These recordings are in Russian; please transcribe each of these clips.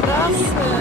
трассы.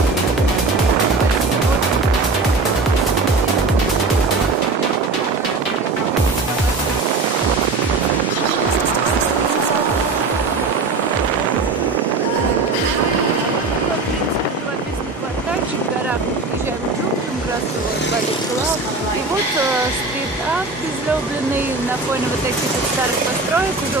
Построек, уже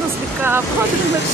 ну, слегка ободранных.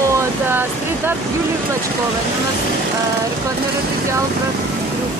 Вот, а, стрит-арт Юлии Клочковой. Она у нас э, рекламирует идеал групп.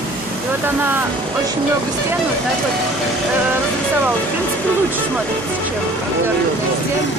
И вот она очень много стен вот так вот э, разрисовала. В принципе, лучше смотрится, чем обзорные стены.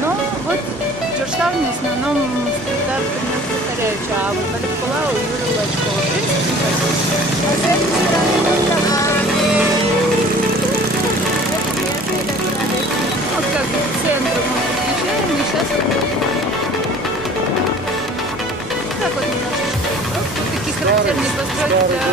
Но вот в Джорджтауне в основном стрит-арт примерно повторяется, а вот Балик-Пулау и Юлия Клочкова. В принципе, неплохо. А с этой стороны вот вот так вот немножечко. Такие характерные постройки для,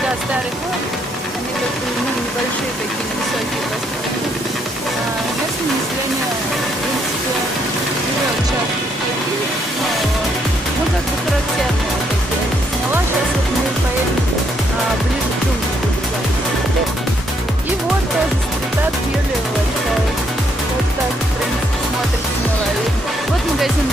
для старых город. Они такие, ну, небольшие такие, высокие постройки. А местное население, в принципе, живет часто ну, как бы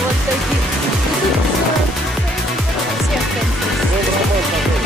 Вот таких. Всех.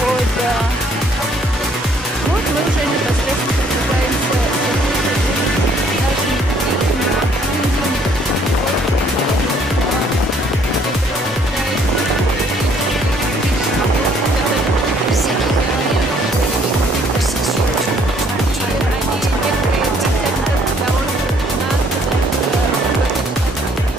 Вот, да. Вот мы уже непосредственно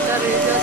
誰じゃ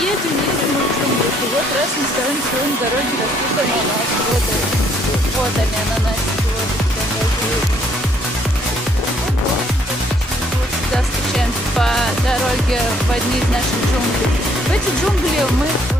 едем, едем мы джунглях, и вот раз мы ставим сегодня дороги растут ананас. Вот, они, вот они, ананасики, вот даже видно. Вот сюда встречаемся по дороге в одни из наших джунглей. В эти джунгли мы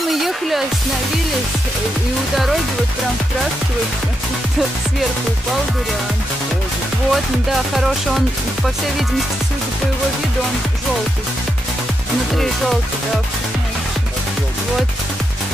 мы ехали, остановились, и у дороги вот прям спрашивают, сверху упал дуриан. Вот, да, хороший, он, по всей видимости, судя по его виду, он желтый. Внутри желтый, да, вкуснейший. Вот,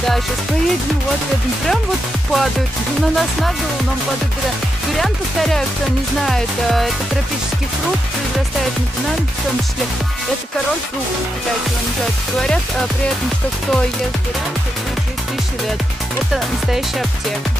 да, сейчас поедем, вот, едем, прям вот падают, на нас на голову нам падают дуриан. Дуриан, повторяю, кто не знает, э, это тропический фрукт, произрастает на Пенаме в том числе. Это король фруктов, китайцы его называют. Говорят э, при этом, что кто ест дуриан, будет жить тысячи лет. Это настоящая аптека.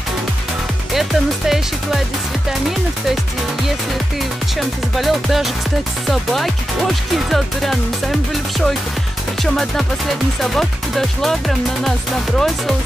Это настоящий кладезь витаминов, то есть если ты чем-то заболел, даже, кстати, собаки, кошки едят дуриан, мы сами были в шоке. Причем одна последняя собака подошла, прям на нас набросилась.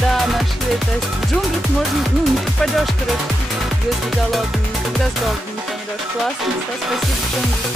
Да, нашли. То есть в джунглях можно, ну, не пропадешь, короче, если голодный. Никогда с голодным не помрешь. Классно, Стас, спасибо, джунгли,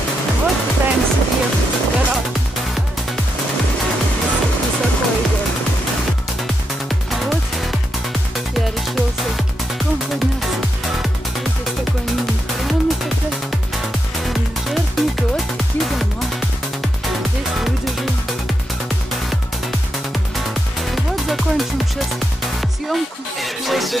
Вот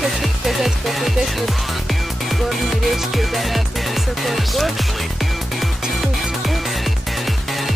хочу сказать, как вот эти вот горные речки ударят высоко в год, Текут, текут.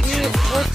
И вот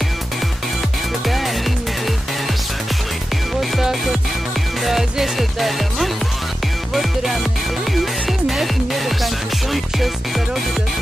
сюда они не идут. Вот так вот. Да, здесь вот, да, дома. Вот деревянные деревья. И все, на этом я заканчиваю съемку. Сейчас дорога до